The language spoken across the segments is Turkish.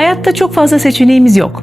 Hayatta çok fazla seçeneğimiz yok.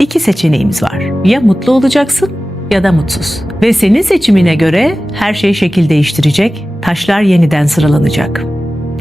İki seçeneğimiz var. Ya mutlu olacaksın ya da mutsuz. Ve senin seçimine göre her şey şekil değiştirecek, taşlar yeniden sıralanacak.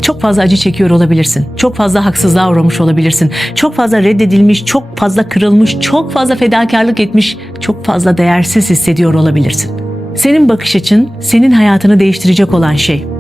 Çok fazla acı çekiyor olabilirsin. Çok fazla haksızlığa uğramış olabilirsin. Çok fazla reddedilmiş, çok fazla kırılmış, çok fazla fedakarlık etmiş, çok fazla değersiz hissediyor olabilirsin. Senin bakış açın, senin hayatını değiştirecek olan şey.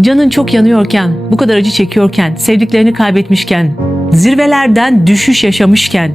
Canın çok yanıyorken, bu kadar acı çekiyorken, sevdiklerini kaybetmişken, zirvelerden düşüş yaşamışken,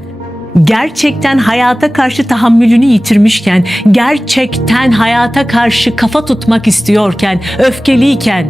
gerçekten hayata karşı tahammülünü yitirmişken, gerçekten hayata karşı kafa tutmak istiyorken, öfkeliyken,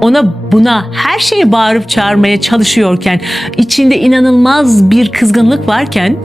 ona buna her şeyi bağırıp çağırmaya çalışıyorken, içinde inanılmaz bir kızgınlık varken,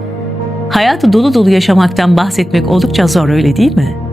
hayatı dolu dolu yaşamaktan bahsetmek oldukça zor öyle değil mi?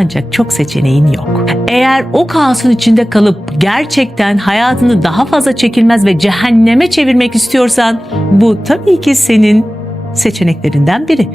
Ancak çok seçeneğin yok. Eğer o kaosun içinde kalıp gerçekten hayatını daha fazla çekilmez ve cehenneme çevirmek istiyorsan bu tabii ki senin seçeneklerinden biri.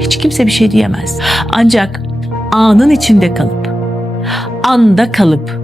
Hiç kimse bir şey diyemez. Ancak anın içinde kalıp, anda kalıp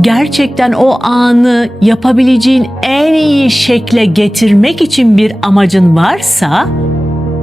gerçekten o anı yapabileceğin en iyi şekle getirmek için bir amacın varsa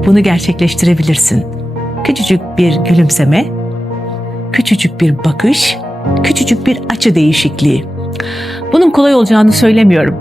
bunu gerçekleştirebilirsin. Küçücük bir gülümseme, küçücük bir bakış, küçücük bir açı değişikliği. Bunun kolay olacağını söylemiyorum.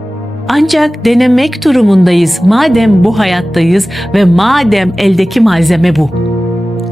Ancak denemek durumundayız. Madem bu hayattayız ve madem eldeki malzeme bu.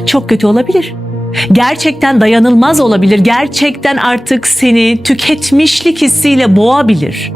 Çok kötü olabilir. Gerçekten dayanılmaz olabilir. Gerçekten artık seni tüketmişlik hissiyle boğabilir.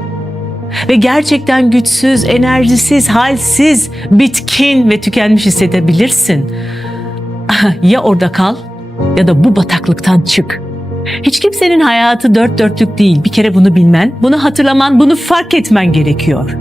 Ve gerçekten güçsüz, enerjisiz, halsiz, bitkin ve tükenmiş hissedebilirsin. Ya orada kal ya da bu bataklıktan çık. Hiç kimsenin hayatı dört dörtlük değil. Bir kere bunu bilmen, bunu hatırlaman, bunu fark etmen gerekiyor.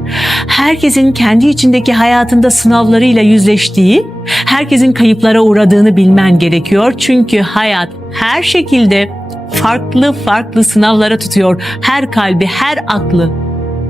Herkesin kendi içindeki hayatında sınavlarıyla yüzleştiği, herkesin kayıplara uğradığını bilmen gerekiyor. Çünkü hayat her şekilde farklı farklı sınavlara tutuyor. Her kalbi, her aklı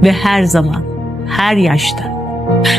ve her zaman, her yaşta.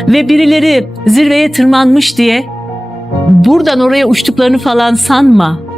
Ve birileri zirveye tırmanmış diye buradan oraya uçtuklarını falan sanma.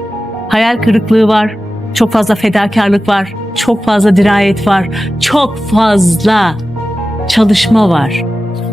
Hayal kırıklığı var, çok fazla fedakarlık var, çok fazla dirayet var, çok fazla çalışma var.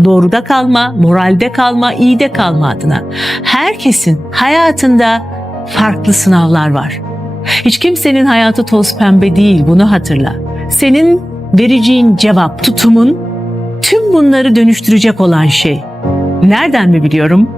Doğruda kalma, moralde kalma, iyide kalma adına. Herkesin hayatında farklı sınavlar var. Hiç kimsenin hayatı toz pembe değil, bunu hatırla. Senin vereceğin cevap, tutumun tüm bunları dönüştürecek olan şey. Nereden mi biliyorum?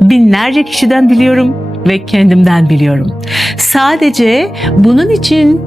Binlerce kişiden biliyorum ve kendimden biliyorum. Sadece bunun için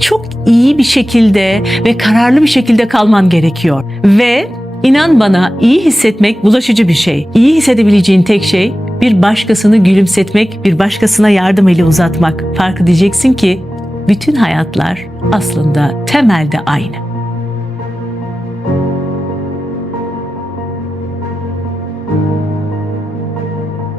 çok iyi bir şekilde ve kararlı bir şekilde kalman gerekiyor. Ve inan bana iyi hissetmek bulaşıcı bir şey. İyi hissedebileceğin tek şey bir başkasını gülümsetmek, bir başkasına yardım eli uzatmak. Farkı diyeceksin ki bütün hayatlar aslında temelde aynı.